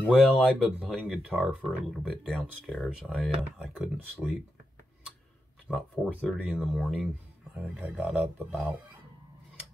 Well, I've been playing guitar for a little bit downstairs. I uh, I couldn't sleep. It's about 4.30 in the morning. I think I got up about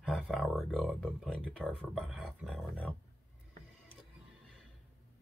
half hour ago. I've been playing guitar for about half an hour now.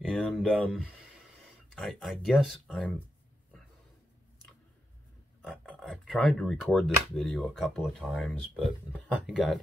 And um, I, I guess I'm... I, I've tried to record this video a couple of times, but I got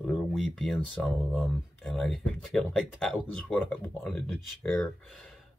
a little weepy in some of them, and I didn't feel like that was what I wanted to share.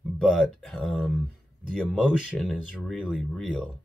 But um, the emotion is really real.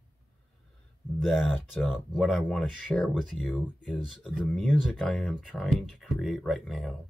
That uh, what I want to share with you is the music I am trying to create right now.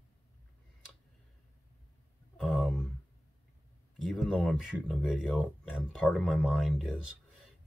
Um, even though I'm shooting a video, and part of my mind is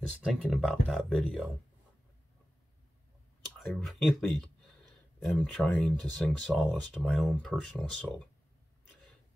is thinking about that video. I really am trying to sing solace to my own personal soul.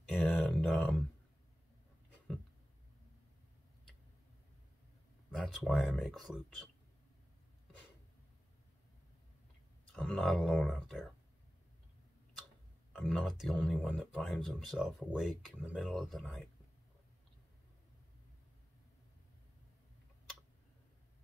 And um, that's why I make flutes. I'm not alone out there. I'm not the only one that finds himself awake in the middle of the night.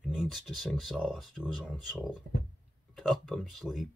He needs to sing solace to his own soul to help him sleep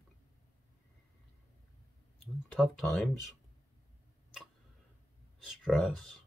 tough times, stress,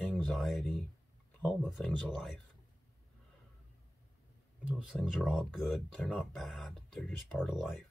anxiety, all the things of life. Those things are all good. They're not bad. They're just part of life.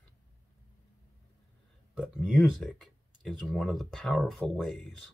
But music is one of the powerful ways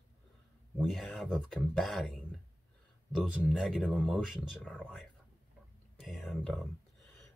we have of combating those negative emotions in our life. And um,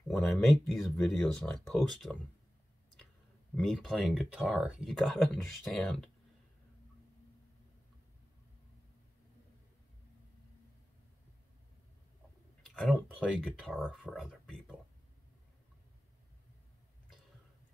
when I make these videos and I post them, me playing guitar, you got to understand. I don't play guitar for other people.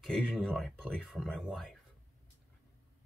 Occasionally I play for my wife.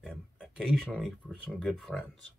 And occasionally for some good friends.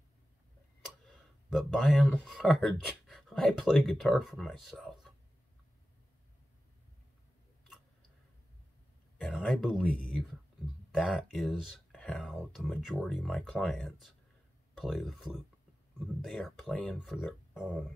But by and large, I play guitar for myself. And I believe that is how the majority of my clients play the flute. They are playing for their own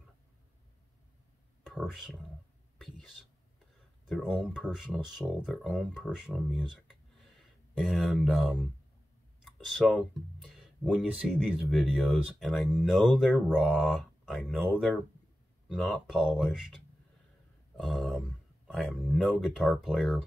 personal peace, their own personal soul, their own personal music. And um, so when you see these videos, and I know they're raw, I know they're not polished, um, I am no guitar player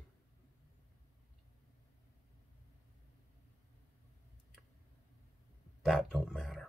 That don't matter.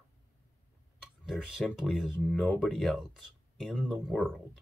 There simply is nobody else in the world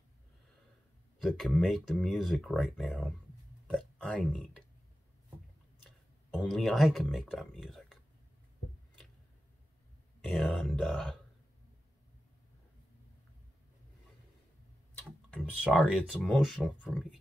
that can make the music right now that I need. Only I can make that music. And uh, I'm sorry it's emotional for me,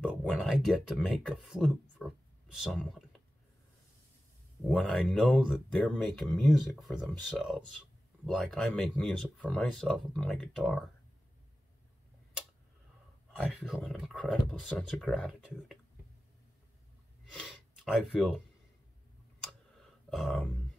but when I get to make a flute for someone, when I know that they're making music for themselves, like I make music for myself with my guitar, I feel an incredible sense of gratitude. I feel um,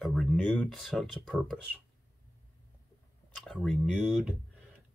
a renewed sense of purpose, a renewed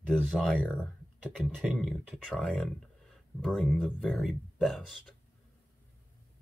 desire to continue to try and bring the very best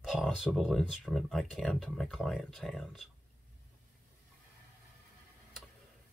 possible instrument I can to my client's hands.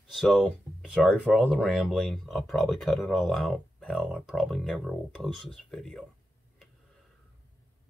So, sorry for all the rambling. I'll probably cut it all out. Hell, I probably never will post this video.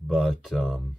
But, um,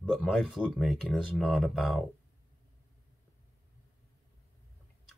but my flute making is not about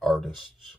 artists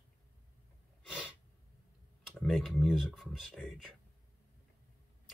making music from stage.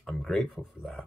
I'm grateful for that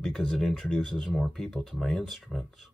because it introduces more people to my instruments.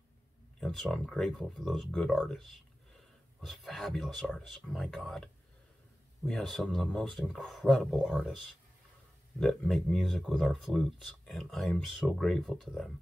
And so I'm grateful for those good artists, those fabulous artists. My God, we have some of the most incredible artists that make music with our flutes, and I am so grateful to them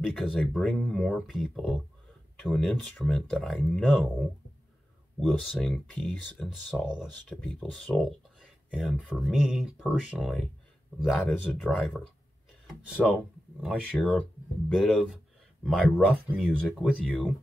because they bring more people to an instrument that I know will sing peace and solace to people's soul. And for me personally, that is a driver. So I share a bit of my rough music with you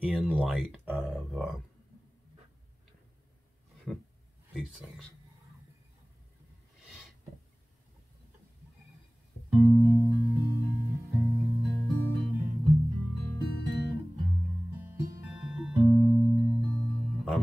in light of uh, these things.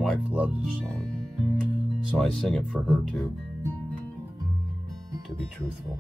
Wife loves this song, so I sing it for her too, to be truthful.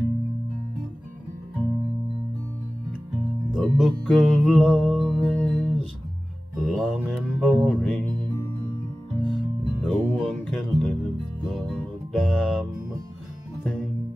The book of love is long and boring. No one can live the damn thing.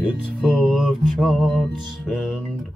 It's full of charts and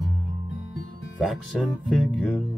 facts and figures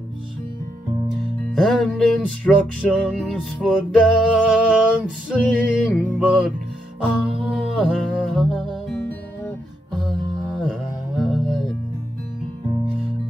and instructions for dancing, but I, I,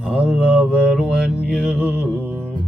I love it when you,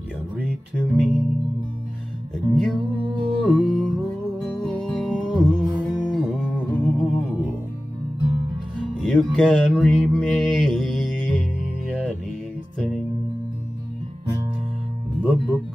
you read to me and you, you can read me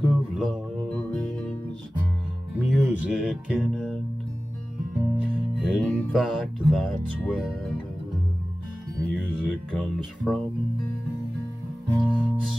book of love is music in it. In fact, that's where music comes from.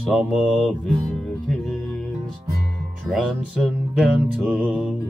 Some of it is transcendental,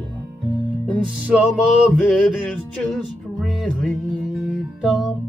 and some of it is just really dumb.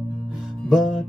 But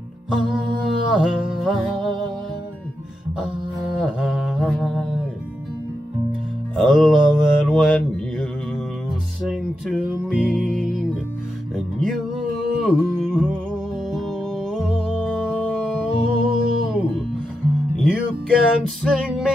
you can sing me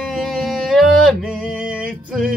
anything.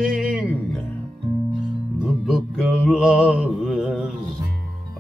The book of love is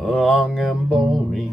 long and boring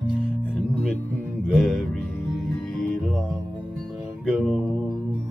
and written very long ago.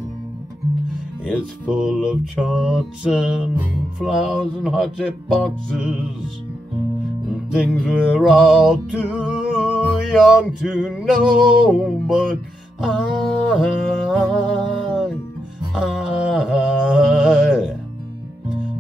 It's full of charts and flowers and heart shaped boxes and things we're all too young to know. But I, I,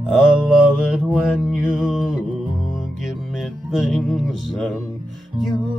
I love it when you give me things and you.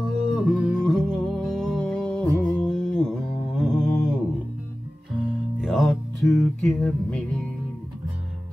Ought to give me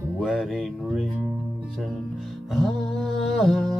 wedding rings and I,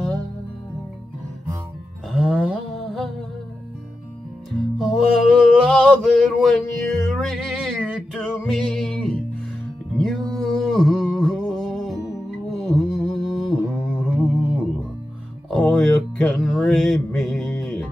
can read me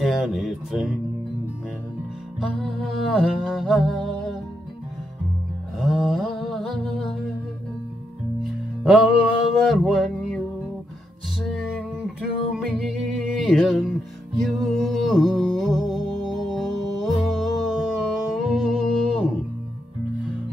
anything. And I, I, I love it when you sing to me and you.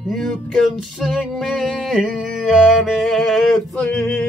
You can sing me anything.